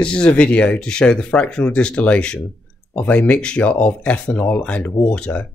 This is a video to show the fractional distillation of a mixture of ethanol and water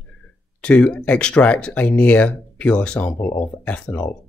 to extract a near pure sample of ethanol.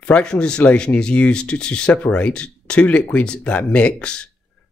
Fractional distillation is used to, to separate two liquids that mix,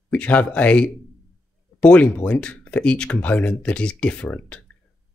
which have a boiling point for each component that is different,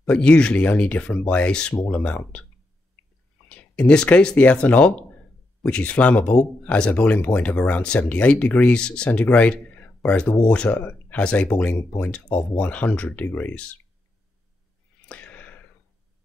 but usually only different by a small amount. In this case, the ethanol, which is flammable, has a boiling point of around 78 degrees centigrade, whereas the water has a boiling point of 100 degrees.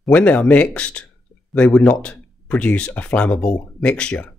When they are mixed, they would not produce a flammable mixture.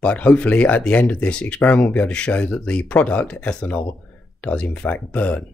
But hopefully at the end of this experiment we'll be able to show that the product, ethanol, does in fact burn.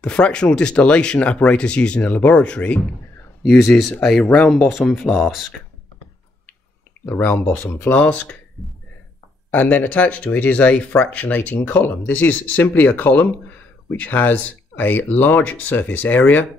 The fractional distillation apparatus used in a laboratory uses a round bottom flask. The round bottom flask and then attached to it is a fractionating column. This is simply a column which has a large surface area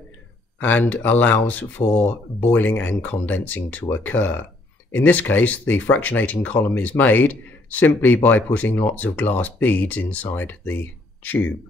and allows for boiling and condensing to occur. In this case, the fractionating column is made simply by putting lots of glass beads inside the tube.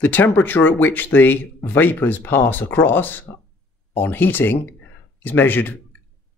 The temperature at which the vapours pass across on heating is measured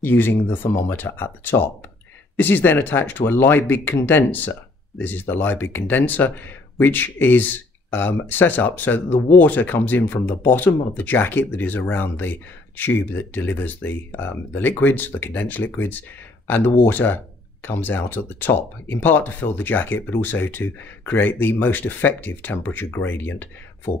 using the thermometer at the top. This is then attached to a Liebig condenser. This is the Liebig condenser, which is um, set up so that the water comes in from the bottom of the jacket that is around the tube that delivers the, um, the liquids, the condensed liquids, and the water comes out at the top, in part to fill the jacket, but also to create the most effective temperature gradient for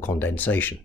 condensation.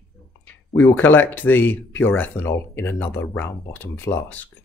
We will collect the pure ethanol in another round bottom flask.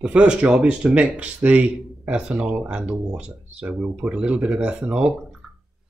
The first job is to mix the ethanol and the water. So we'll put a little bit of ethanol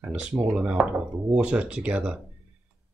and a small amount of the water together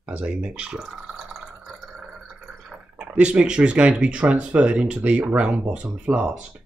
as a mixture. This mixture is going to be transferred into the round bottom flask.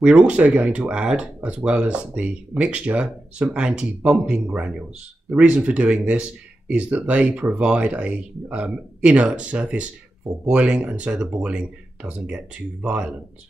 We're also going to add, as well as the mixture, some anti-bumping granules. The reason for doing this is that they provide a um, inert surface for boiling and so the boiling doesn't get too violent.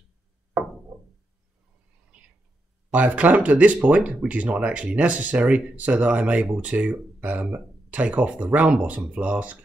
I have clamped at this point, which is not actually necessary, so that I'm able to um, take off the round bottom flask.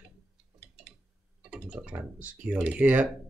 I've clamped securely here,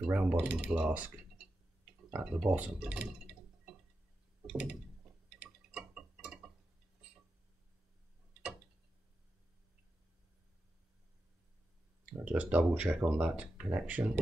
the round bottom flask at the bottom. I'll just double check on that connection.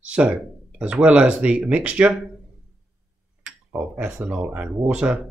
So, as well as the mixture of ethanol and water,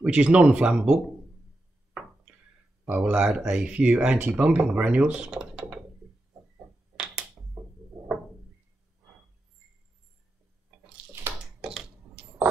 which is non-flammable, I will add a few anti-bumping granules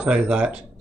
so that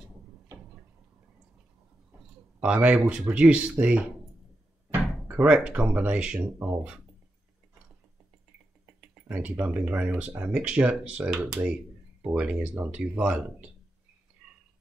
I'm able to produce the correct combination of anti-bumping granules and mixture so that the boiling is none too violent.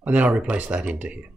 And then I'll replace that into here.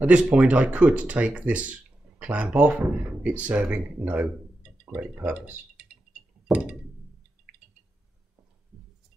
At this point I could take this clamp off, it's serving no great purpose.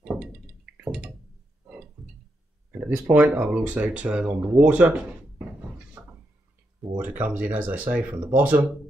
And at this point, I will also turn on the water. The water comes in, as I say, from the bottom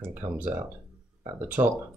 and comes out at the top.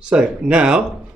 So now,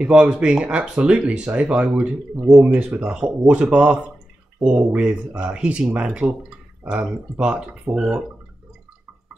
if I was being absolutely safe, I would warm this with a hot water bath or with a heating mantle. Um, but for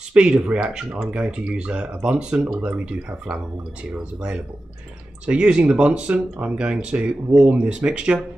speed of reaction, I'm going to use a, a Bunsen, although we do have flammable materials available. So using the Bunsen, I'm going to warm this mixture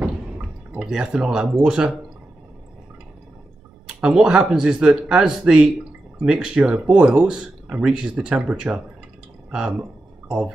of the ethanol and water. And what happens is that as the mixture boils and reaches the temperature um, of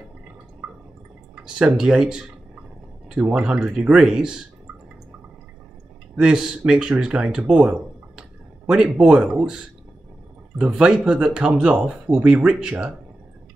78 to 100 degrees, this mixture is going to boil. When it boils, the vapor that comes off will be richer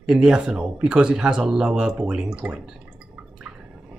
in the ethanol because it has a lower boiling point.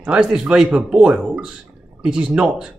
Now as this vapor boils, it is not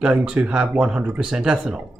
going to have 100% ethanol.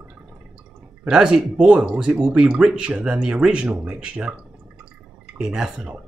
But as it boils, it will be richer than the original mixture in ethanol.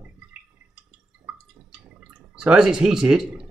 So as it's heated,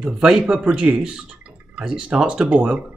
the vapor produced as it starts to boil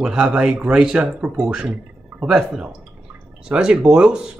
we'll have a greater proportion of ethanol. So as it boils,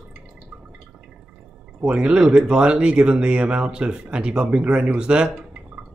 boiling a little bit violently given the amount of anti-bumping granules there,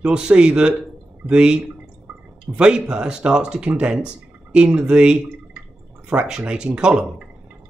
you'll see that the vapor starts to condense in the fractionating column.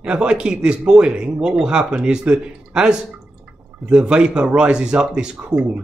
Now if I keep this boiling, what will happen is that as the vapor rises up this cool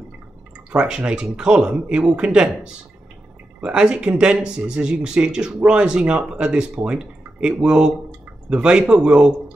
fractionating column, it will condense. But as it condenses, as you can see it just rising up at this point, it will, the vapor will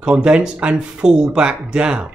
condense and fall back down.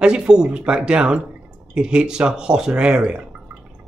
As it falls back down, it hits a hotter area.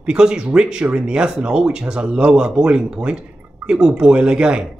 Because it's richer in the ethanol, which has a lower boiling point, it will boil again.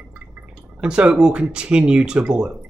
And so it will continue to boil.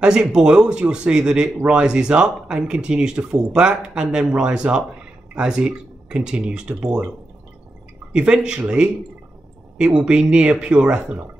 As it boils, you'll see that it rises up and continues to fall back and then rise up as it continues to boil. Eventually, it will be near pure ethanol.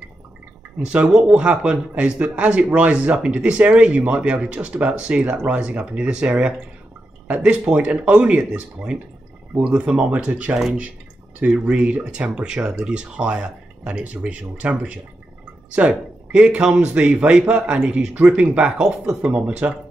And so what will happen is that as it rises up into this area, you might be able to just about see that rising up into this area. At this point, and only at this point, will the thermometer change to read a temperature that is higher than its original temperature. So here comes the vapor and it is dripping back off the thermometer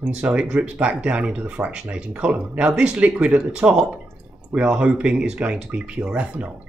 and so it drips back down into the fractionating column. Now this liquid at the top we are hoping is going to be pure ethanol.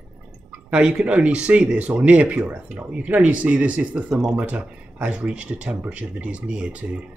Now you can only see this, or near pure ethanol, you can only see this if the thermometer has reached a temperature that is near to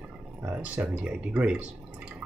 uh, 78 degrees.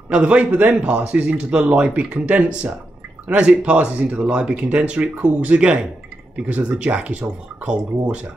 Now the vapour then passes into the Liebig condenser, and as it passes into the Liebig condenser it cools again because of the jacket of cold water.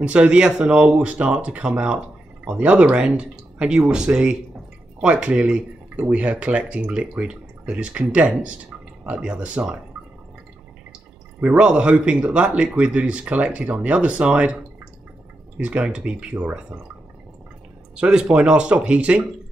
And so the ethanol will start to come out on the other end, and you will see quite clearly that we have collecting liquid that is condensed at the other side. We're rather hoping that that liquid that is collected on the other side is going to be pure ethanol. So at this point I'll stop heating.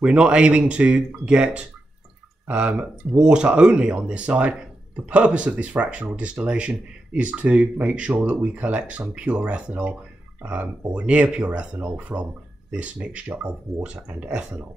We're not aiming to get um, water only on this side. The purpose of this fractional distillation is to make sure that we collect some pure ethanol um, or near pure ethanol from this mixture of water and ethanol.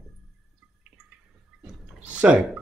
So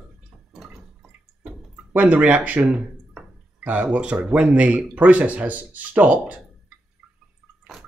when the reaction, uh, well, sorry, when the process has stopped,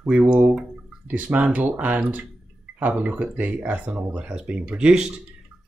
we will dismantle and have a look at the ethanol that has been produced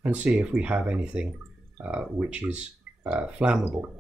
and see if we have anything uh, which is uh, flammable.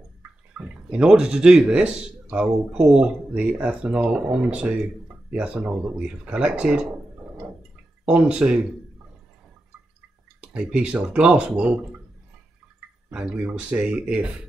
In order to do this, I will pour the ethanol onto the ethanol that we have collected, onto a piece of glass wool and we will see if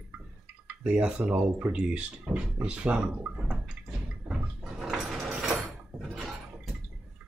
the ethanol produced is flammable.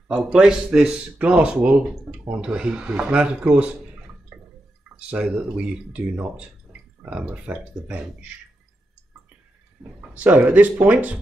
I'll place this glass wool onto a heat-proof mat, of course, so that we do not um, affect the bench. So at this point,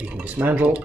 you can dismantle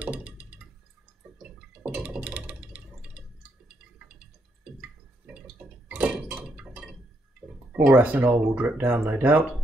More ethanol will drip down, no doubt.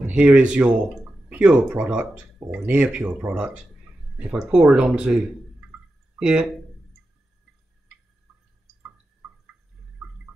And here is your pure product, or near pure product. If I pour it onto here,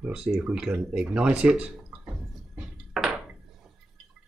we'll see if we can ignite it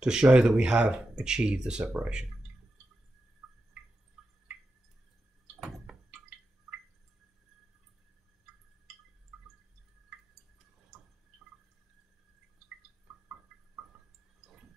to show that we have achieved the separation.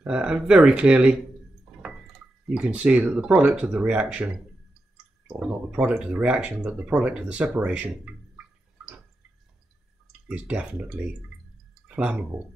Uh, and very clearly, you can see that the product of the reaction, or not the product of the reaction, but the product of the separation is definitely flammable,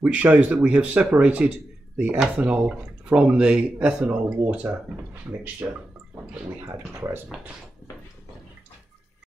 which shows that we have separated the ethanol from the ethanol water mixture that we had present.